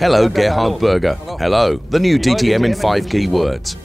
Hello, Gerhard Berger. Hello, the new DTM in five key words.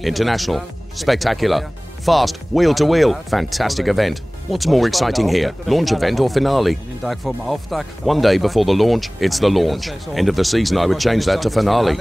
International, spectacular, fast, wheel to wheel, fantastic event. What's more exciting here, launch event or finale? One day before the launch, it's the launch. End of the season, I would change that to finale.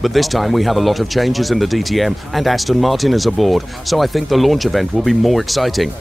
But this time we have a lot of changes in the DTM and Aston Martin is aboard, so I think the launch event will be more exciting.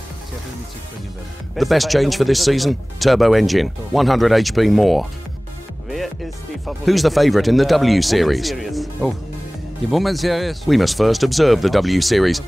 The best change for this season? Turbo engine, 100 HP more. Who's the favourite in the W Series? Oh, die Women Series. We must first observe the W Series,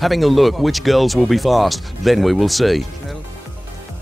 having a look which girls will be fast, then we will see. Schnell.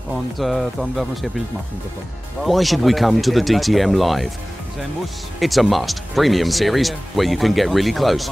Und uh, dann werden wir uns ein Bild machen davon. Why should we come to the DTM live? Ist ein Muss. It's a must, premium series, where you can get really close.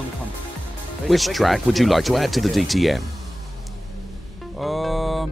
Which track would you like to add to the DTM? Ähm, um,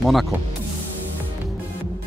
Monaco.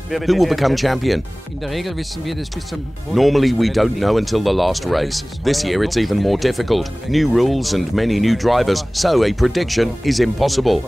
Who will become champion? In der Regel wissen wir das bis zum Normally, we don't know until the last race. This year, it's even more difficult. New rules and many new drivers, so a prediction is impossible.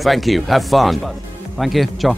Thank you. Have fun. Thank you. ciao.